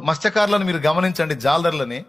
మత్స్యకారులను మీరు గమనించండి జాలర్లని.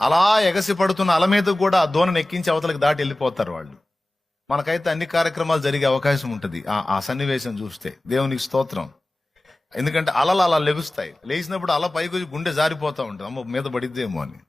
అలా ఎగసి పడుతున్న అల మీద కూడా ఆ ఎక్కించి అవతలకు దాటి వెళ్ళిపోతారు వాళ్ళు. మనకైతే అన్ని కార్యక్రమాలు జరిగే అవకాశం ఉంటుంది. ఆ సన్నివేశం చూస్తే. దేవునికి స్తోత్రం. ఎందుకంటే అలలు అలా లెగుస్తాయి. లేచినప్పుడు అల పైకి వచ్చి గుండె జారిపోతూ ఉంటుంది. అమ్మ మీద పడిద్దేమో అని.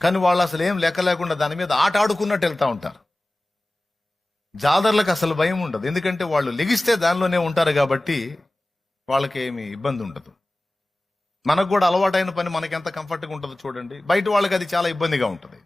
కానీ వాళ్ళు అసలు ఏం లెక్క లేకుండా దాని మీద ఆట ఆడుకున్నట్టు వెళ్తా ఉంటారు. జాలర్లకు అసలు భయం ఉండదు. ఎందుకంటే వాళ్ళు లెగిస్తే దానిలోనే ఉంటారు కాబట్టి వాళ్ళకి ఏమి ఇబ్బంది ఉండదు. మనకు కూడా అలవాటైన పని మనకి ఎంత కంఫర్ట్గా ఉంటుందో చూడండి. బయట వాళ్ళకి అది చాలా ఇబ్బందిగా ఉంటుంది.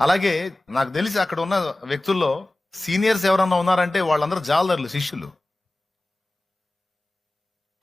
అలాగే నాకు తెలిసి అక్కడ ఉన్న వ్యక్తుల్లో సీనియర్స్ ఎవరన్నా ఉన్నారంటే వాళ్ళందరూ జాలర్లు శిష్యులు.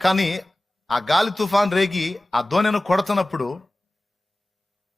కానీ ఆ గాలి తుఫాన్ రేగి ఆ దోణెను కొడుతున్నప్పుడు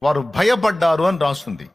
వారు భయపడ్డారు అని రాస్తుంది.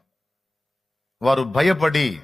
వారు భయపడి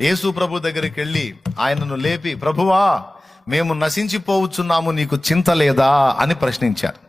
యేసు ప్రభు దగ్గరికి వెళ్ళి ఆయనను లేపి ప్రభువా మేము నశించిపోవచ్చున్నాము నీకు చింత లేదా అని ప్రశ్నించారు.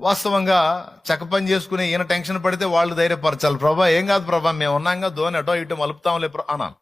వాస్తవంగా చక్క పని ఈయన టెన్షన్ పడితే వాళ్ళు ధైర్యపరచాలి. ప్రభా ఏం కాదు ప్రభా మేము ఉన్నాంగా దోని అటో ఇటు మలుపుతాంలే ప్ర- అనాలి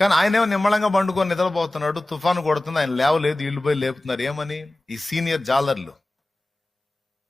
కానీ ఆయనేమో నిమ్మళంగా పండుకొని నిద్రపోతున్నాడు తుఫాను కొడుతుంది ఆయన లేవలేదు ఇల్లు పోయి లేపుతున్నారు. ఏమని? ఈ సీనియర్ జాలర్లు.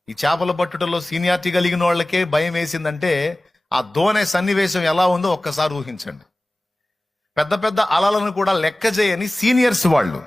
ఈ చేపల పట్టుటలో సీనియారిటీ కలిగిన వాళ్ళకే భయం వేసిందంటే ఆ దోనే సన్నివేశం ఎలా ఉందో ఒక్కసారి ఊహించండి. పెద్ద పెద్ద అలలను కూడా లెక్క చేయని సీనియర్స్ వాళ్ళు.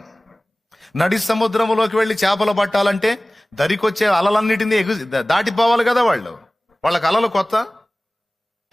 నడి సముద్రంలోకి వెళ్ళి చేపలు పట్టాలంటే దరికొచ్చే అలలన్నిటిని ఎగు దాటిపోవాలి కదా వాళ్ళు. వాళ్ళకి అలలు కొత్త?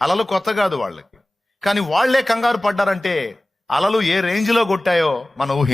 అలలు కొత్త కాదు వాళ్ళకి. కానీ వాళ్ళే కంగారు పడ్డారంటే అలలు ఏ రేంజ్లో కొట్టాయో మనం ఊహించ